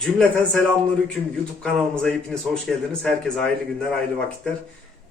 Cümleten selamünaleyküm. YouTube kanalımıza hepiniz hoş geldiniz. Herkese hayırlı günler, hayırlı vakitler.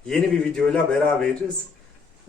Yeni bir videoyla beraberiz.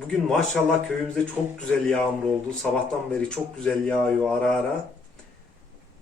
Bugün maşallah köyümüzde çok güzel yağmur oldu. Sabahtan beri çok güzel yağıyor ara ara.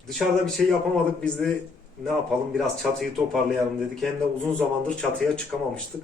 Dışarıda bir şey yapamadık. Biz de ne yapalım biraz çatıyı toparlayalım dedik. Hem de uzun zamandır çatıya çıkamamıştık.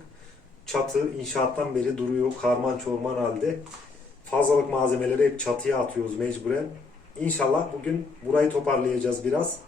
Çatı inşaattan beri duruyor karman çorman halde. Fazlalık malzemeleri hep çatıya atıyoruz mecburen. İnşallah bugün burayı toparlayacağız biraz.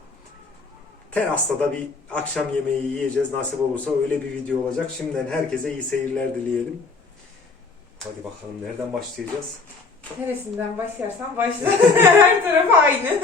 Terasta da bir akşam yemeği yiyeceğiz nasip olursa öyle bir video olacak. Şimdiden herkese iyi seyirler dileyelim. Hadi bakalım nereden başlayacağız? Neresinden başlarsan başla. Her taraf aynı.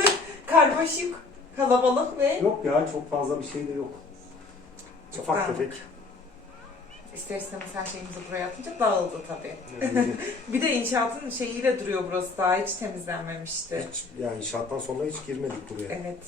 Karmaşık, kalabalık ve Yok ya çok fazla bir şey de yok. Ufak dağınık. tefek. ister istemez her şeyimizi buraya atınca dağıldı tabii. Yani Bir de inşaatın şeyiyle duruyor burası daha hiç temizlenmemişti. hiç, yani inşaattan sonra hiç girmedik buraya. Evet.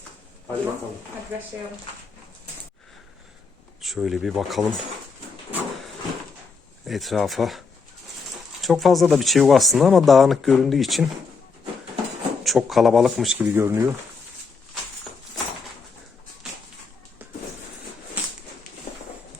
Hadi Tamam. bakalım. Hadi başlayalım. Şöyle bir bakalım etrafa. Çok fazla da bir şey yok aslında ama dağınık göründüğü için çok kalabalıkmış gibi görünüyor.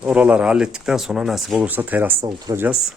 Oraları hallettikten sonra nasip olursa terasta oturacağız.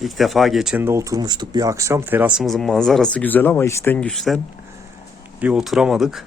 İlk defa geçende oturmuştuk bir akşam. Terasımızın manzarası güzel ama işten güçten bir oturamadık.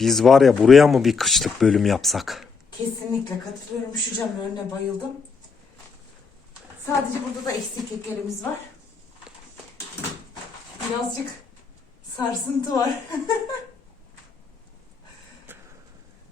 Biz var ya buraya mı bir kışlık bölüm yapsak? Kesinlikle katılıyorum. Şu camın önüne bayıldım. Sadece burada da eksikliklerimiz var. Birazcık sarsıntı var.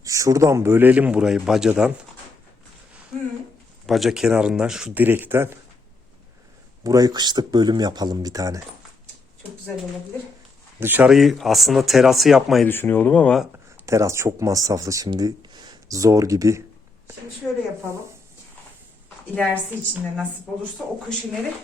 Şuradan bölelim burayı bacadan. Baca kenarından şu direkten. Burayı kışlık bölüm yapalım bir tane. Çok güzel olabilir. Dışarıyı aslında terası yapmayı düşünüyordum ama teras çok masraflı şimdi. Zor gibi. Şimdi şöyle yapalım. İlerisi için de nasip olursa o köşeleri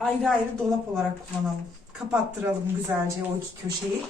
ayrı ayrı dolap olarak kullanalım. Kapattıralım güzelce o iki köşeyi.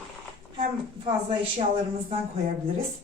Hem fazla eşyalarımızdan koyabiliriz.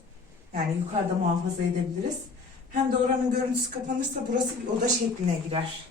Yani yukarıda muhafaza edebiliriz. Hem de oranın görüntüsü kapanırsa burası bir oda şekline girer.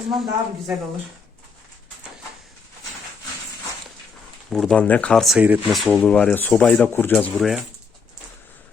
O zaman daha bir güzel olur. Buradan ne kar seyretmesi olur var ya. Sobayı da kuracağız buraya.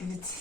Evet.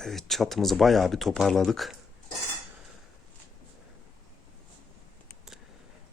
Evet çatımızı bayağı bir toparladık.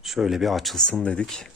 Şöyle bir açılsın dedik.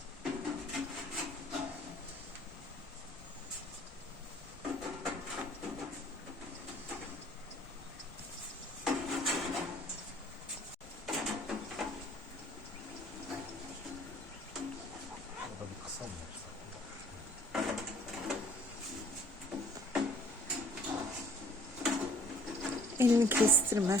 Elini kestirme.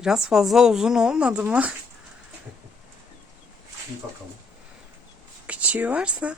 Biraz fazla uzun olmadı mı? Bir bakalım. Küçüğü varsa.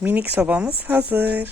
Minik sobamız hazır.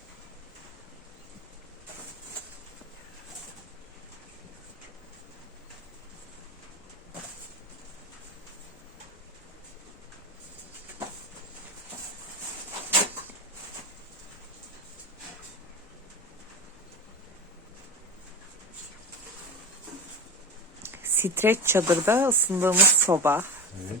Streç çadırda ısındığımız soba. Evet.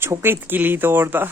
Çok etkiliydi orada.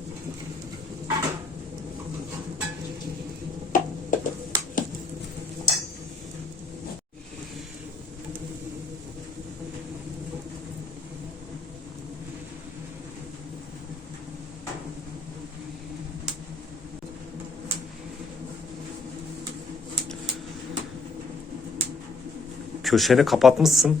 Köşeni kapatmışsın.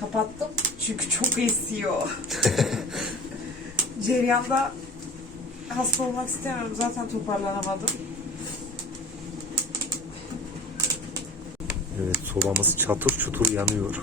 Kapattım çünkü çok esiyor. Ceryanda hasta olmak istemiyorum. Zaten toparlanamadım. Evet sobamız çatır çutur yanıyor.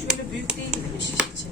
Şöyle büyük değil mi şiş için?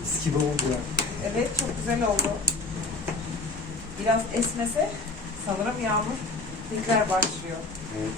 Mis gibi oldu ya. Evet çok güzel oldu. Biraz esmese sanırım yağmur tekrar başlıyor. Evet.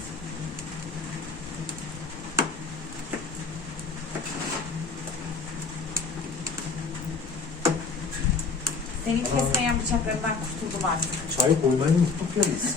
Senin kesmeyen bıçaklarından kurtuldum artık. Çay koymayı unuttuk ya biz.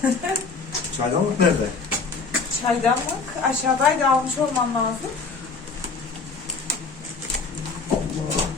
Çaydanlık nerede? Çaydanlık aşağıdaydı almış olman lazım. Allah.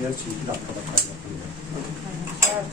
Gerçi iki dakikada kaynatıyor. Evet.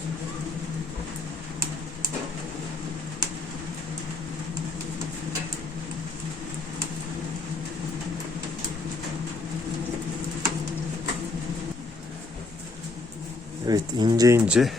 Evet ince ince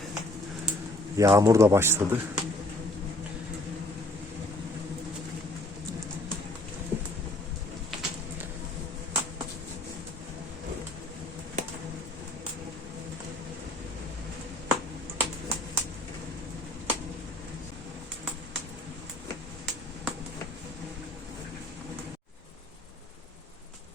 yağmur da başladı.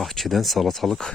Bahçeden salatalık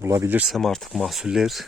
bulabilirsem artık mahsuller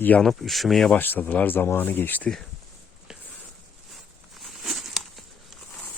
yanıp üşümeye başladılar. Zamanı geçti.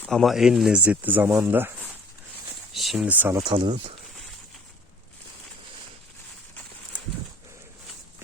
Ama en lezzetli zaman da şimdi salatalığın.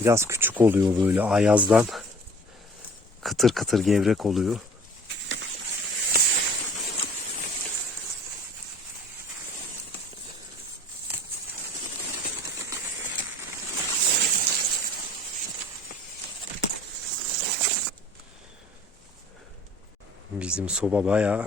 Biraz küçük oluyor böyle ayazdan. Kıtır kıtır gevrek oluyor. Bizim soba bayağı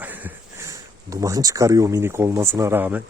duman çıkarıyor minik olmasına rağmen.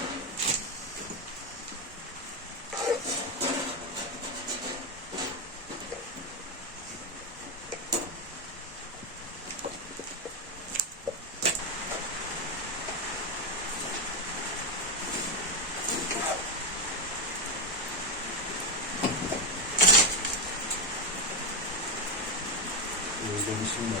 Özlemişim de.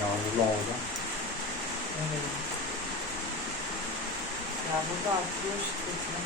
Yağmurlu havada. Evet. Ya artıyor şiddetine.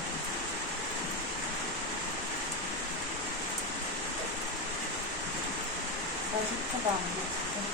Sadece bu kadar mı getirdin?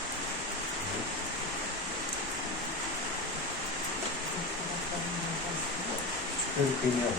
Küçükleri kıymayalım.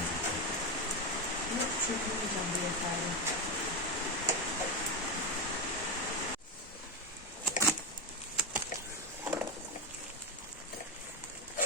Yok çökmeyeceğim bu yeterli.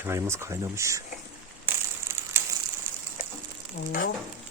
Çayımız kaynamış. 哦。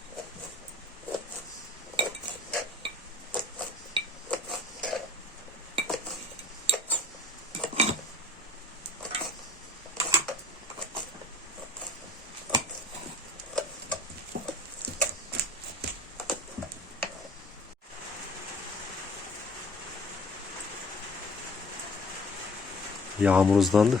Yağmur hızlandı.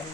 Evet.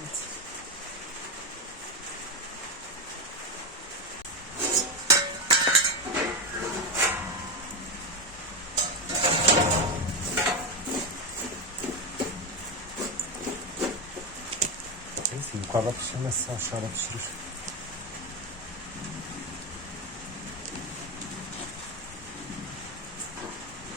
Neyse yukarıda pişirmezse aşağıda pişirir.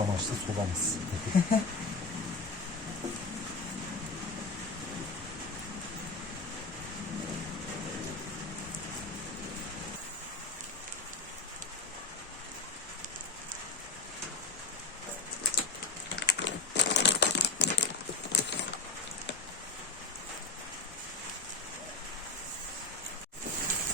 Çok amaçlı sobamız. Sonra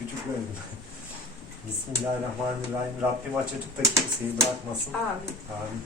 küçük verdim. Bismillahirrahmanirrahim. Rabbim açıcıkta kimseyi bırakmasın. Abi Amin.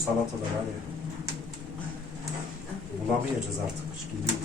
salatalar hani bulamayacağız artık. Kış geliyor.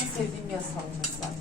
En sevdiğim yaz salatası.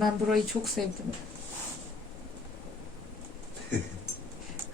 Ben burayı çok sevdim.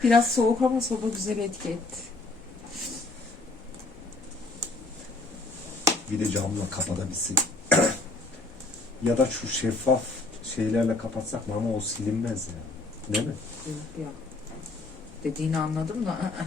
Biraz soğuk ama soba güzel etki etti. Bir de camla kapatabilsek. ya da şu şeffaf şeylerle kapatsak mı ama o silinmez ya. Değil mi? Yok ya. Dediğini anladım da ı-ı.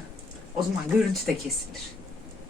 o zaman görüntü de kesilir.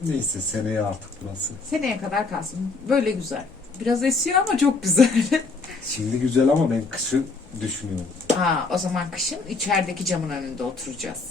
Neyse seneye artık burası. Seneye kadar kalsın. Böyle güzel. Biraz esiyor ama çok güzel. Şimdi güzel ama ben kışı düşünüyorum. ha, o zaman kışın içerideki camın önünde oturacağız.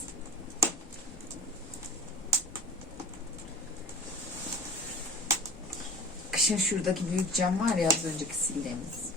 Kışın şuradaki büyük cam var ya az önceki sildiğimiz.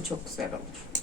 O çok güzel olur.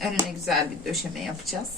Önüne güzel bir döşeme yapacağız.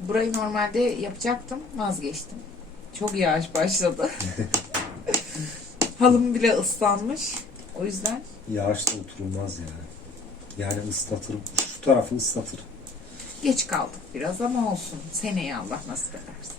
Burayı normalde yapacaktım, vazgeçtim. Çok yağış başladı. Halım bile ıslanmış. O yüzden Yağışta oturulmaz yani. Yani ıslatır. Şu tarafı ıslatır. geç kaldık biraz ama olsun. Seneye Allah nasip ederse.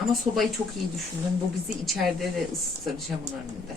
Ama sobayı çok iyi düşündün. Bu bizi içeride de ısıtır camın önünde.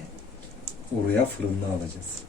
Oraya fırınını alacağız.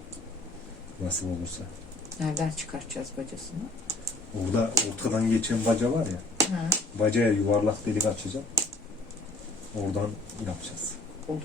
Nasıl olursa. Nereden çıkartacağız bacasını? Orada ortadan geçen baca var ya. Ha, Bacaya yuvarlak delik açacağım. Oradan yapacağız. olur.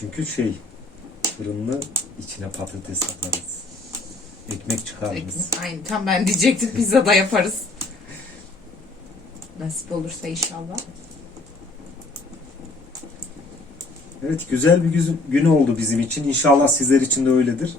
Çünkü şey fırınlı içine patates atarız. Ekmek çıkarırız. Aynı tam ben diyecektim pizza da yaparız. Nasip olursa inşallah. Evet güzel bir gün, gün oldu bizim için. İnşallah sizler için de öyledir.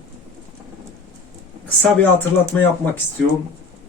Kısa bir hatırlatma yapmak istiyorum.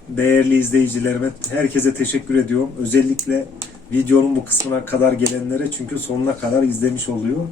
Değerli izleyicilerime herkese teşekkür ediyorum. Özellikle videonun bu kısmına kadar gelenlere çünkü sonuna kadar izlemiş oluyor.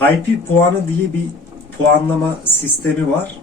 Hype puanı diye bir puanlama sistemi var.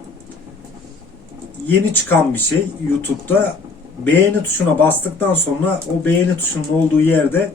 Yeni çıkan bir şey YouTube'da. Beğeni tuşuna bastıktan sonra o beğeni tuşunun olduğu yerde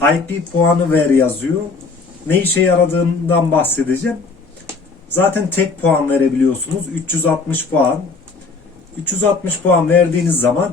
Hype puanı ver yazıyor. Ne işe yaradığından bahsedeceğim. Zaten tek puan verebiliyorsunuz. 360 puan. 360 puan verdiğiniz zaman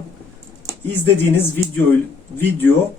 izlediğiniz video video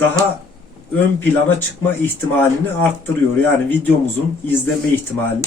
daha ön plana çıkma ihtimalini arttırıyor. Yani videomuzun izlenme ihtimalini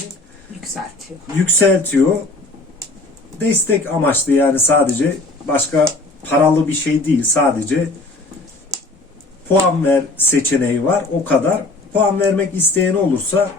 Yükseltiyor. yükseltiyor. Destek amaçlı yani sadece başka paralı bir şey değil. Sadece puan ver seçeneği var. O kadar. Puan vermek isteyen olursa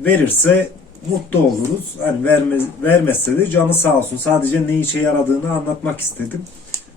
verirse mutlu oluruz. Hani verme, vermezse de canı sağ olsun. Sadece ne işe yaradığını anlatmak istedim.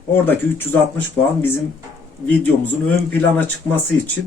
Oradaki 360 puan bizim videomuzun ön plana çıkması için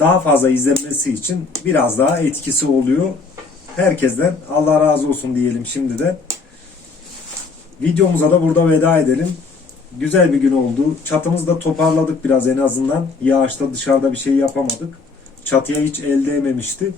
daha fazla izlenmesi için biraz daha etkisi oluyor. Herkesten Allah razı olsun diyelim şimdi de. Videomuza da burada veda edelim. Güzel bir gün oldu. Çatımızı da toparladık biraz en azından. Yağışta dışarıda bir şey yapamadık. Çatıya hiç el değmemişti.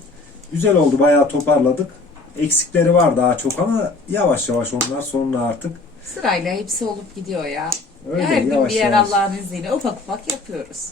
Güzel oldu bayağı toparladık. Eksikleri var daha çok ama yavaş yavaş onlar sonra artık. Sırayla hepsi olup gidiyor ya. Öyle Her gün bir yer. Allah'ın izniyle ufak ufak yapıyoruz.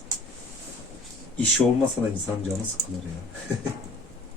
İş olmasa da insan canı sıkılır ya.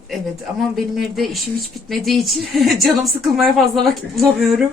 Evet ama benim evde işim hiç bitmediği için canım sıkılmaya fazla vakit bulamıyorum.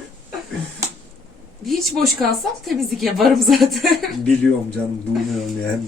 Hiç boş kalsam temizlik yaparım zaten. Biliyorum canım duymuyorum yani.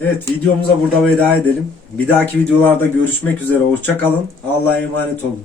Evet videomuza burada veda edelim. Bir dahaki videolarda görüşmek üzere. Hoşça kalın. Allah'a emanet olun.